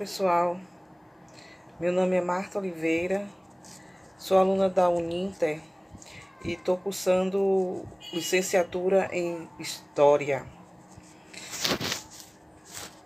pessoal, meu nome é Marta Oliveira, sou aluna da Uninter e estou cursando licenciatura em História.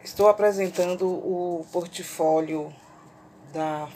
Estou apresentando o portfólio da,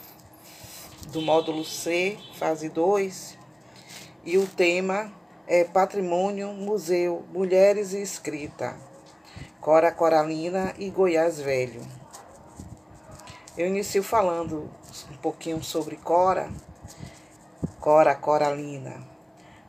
do módulo C, fase 2, e o tema é Patrimônio, Museu, Mulheres e Escrita, Cora Coralina e Goiás Velho. Eu inicio falando um pouquinho sobre Cora, Cora Coralina,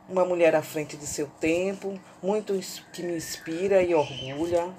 uma mulher à frente de seu tempo, muito que me inspira e orgulha,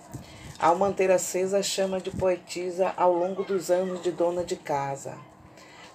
ao manter acesa a chama de poetisa ao longo dos anos de dona de casa.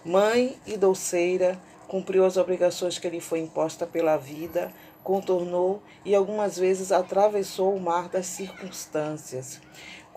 Mãe e doceira, cumpriu as obrigações que lhe foi imposta pela vida, contornou e algumas vezes atravessou o mar das circunstâncias,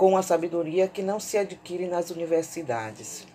com a sabedoria que não se adquire nas universidades.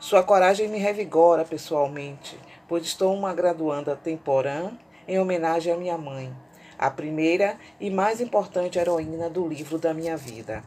Sua coragem me revigora pessoalmente, pois estou uma graduanda temporã em homenagem à minha mãe, a primeira e mais importante heroína do livro da minha vida.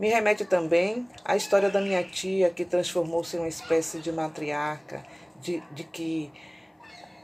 Me remete também à história da minha tia, que transformou-se em uma espécie de matriarca, de, de que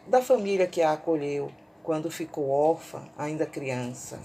da família que a acolheu quando ficou órfã, ainda criança.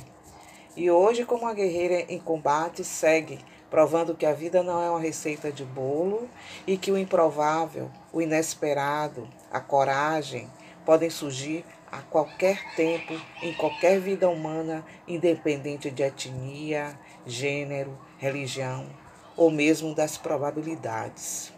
E hoje, como uma guerreira em combate, segue provando que a vida não é uma receita de bolo e que o improvável, o inesperado, a coragem podem surgir a qualquer tempo, em qualquer vida humana, independente de etnia, gênero, religião ou mesmo das probabilidades.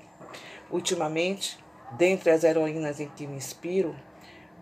Ultimamente, dentre as heroínas em que me inspiro,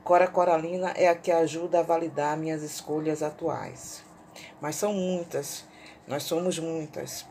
Cora Coralina é a que ajuda a validar minhas escolhas atuais mas são muitas, nós somos muitas,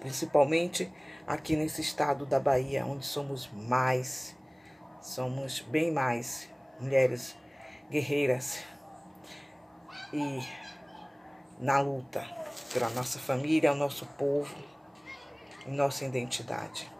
principalmente aqui nesse estado da Bahia, onde somos mais, somos bem mais mulheres guerreiras e na luta pela nossa família, o nosso povo e nossa identidade.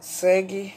Segue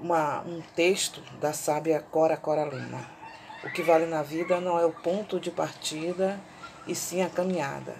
uma, um texto da sábia Cora Coralina. O que vale na vida não é o ponto de partida, e sim a caminhada.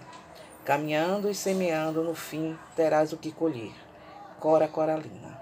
Caminhando e semeando, no fim terás o que colher. Cora Coralina.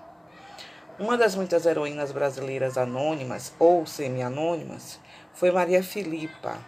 Uma das muitas heroínas brasileiras anônimas ou semi-anônimas foi Maria Filipa,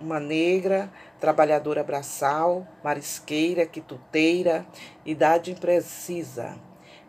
uma negra, trabalhadora braçal, marisqueira, quituteira, idade imprecisa,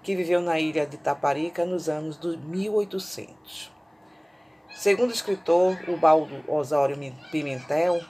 que viveu na ilha de Taparica nos anos 1800. Segundo o escritor Ubaldo Osório Pimentel,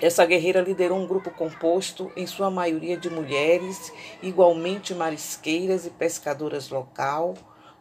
essa guerreira liderou um grupo composto, em sua maioria, de mulheres, igualmente marisqueiras e pescadoras local,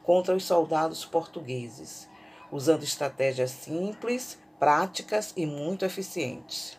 contra os soldados portugueses, usando estratégias simples, práticas e muito eficientes.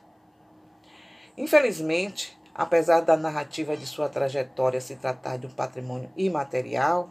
Infelizmente, apesar da narrativa de sua trajetória se tratar de um patrimônio imaterial,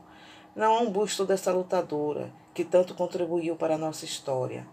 não há um busto dessa lutadora que tanto contribuiu para a nossa história,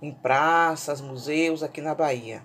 em praças, museus aqui na Bahia.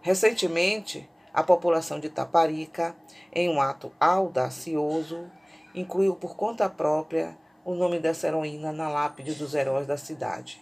Recentemente, a população de Taparica, em um ato audacioso, incluiu por conta própria o nome dessa heroína na lápide dos heróis da cidade,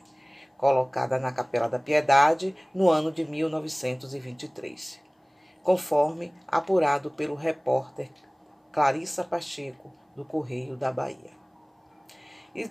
colocada na Capela da Piedade no ano de 1923, conforme apurado pelo repórter Clarissa Pacheco, do Correio da Bahia. E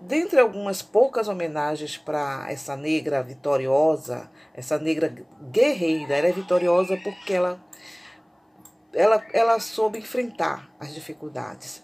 dentre algumas poucas homenagens para essa negra vitoriosa, essa negra guerreira, ela é vitoriosa porque ela, ela, ela soube enfrentar as dificuldades.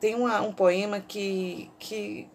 Tem uma, um poema que, que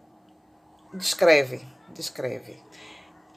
descreve, descreve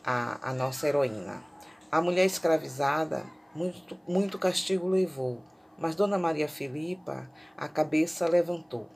a, a nossa heroína. A mulher escravizada muito, muito castigo levou, mas Dona Maria Filipa a cabeça levantou.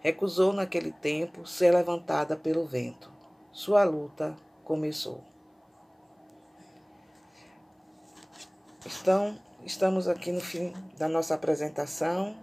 Recusou naquele tempo ser levantada pelo vento. Sua luta começou. Então, estamos aqui no fim da nossa apresentação.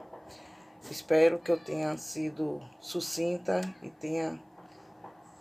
Espero que eu tenha sido sucinta e tenha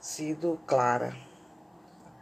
sido clara.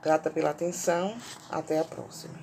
Grata pela atenção. Até a próxima.